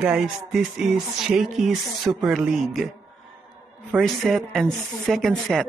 Guys, this is Shakey's Super League. First set and second set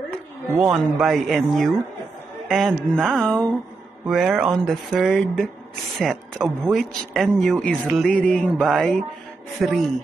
won by NU. And now we're on the third set, of which NU is leading by three.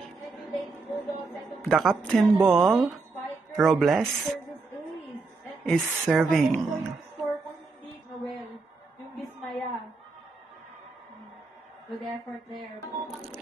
The captain ball, Robles, is serving.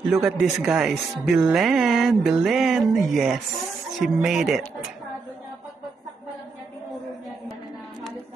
Look at this, guys. Belen, Belen. Yes, she made it.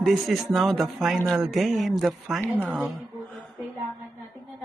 This is now the final game, the final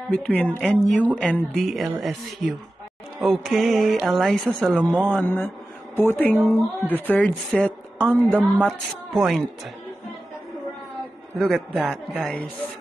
between NU and DLSU. Okay, Eliza Solomon putting the third set on the match point. Look at that, guys.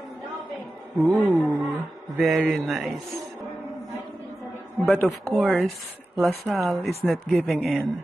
Ooh, very nice. But of course, LaSalle is not giving in.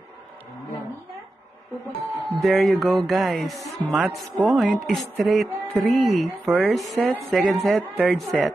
There you go, guys. Match point is straight three. First set, second set, third set.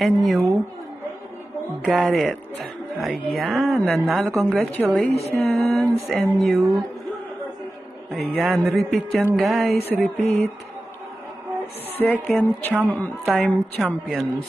And you got it. Ayan, nanalo. Congratulations. And you. Ayan, repeat yan, guys. Repeat. Second cham- time champions.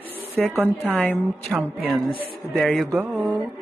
Second time champions. There you go.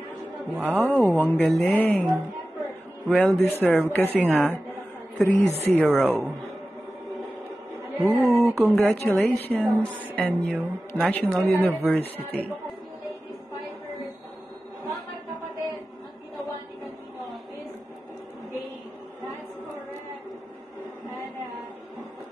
Wow, ang galing. Well deserved kasi nga 3-0. Ooh, congratulations NU National University.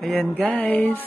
Ayan guys,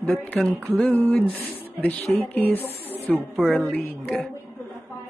that concludes the Shakey's Super League.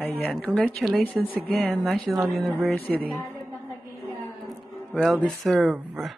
Ayan, congratulations again National University. Well deserved.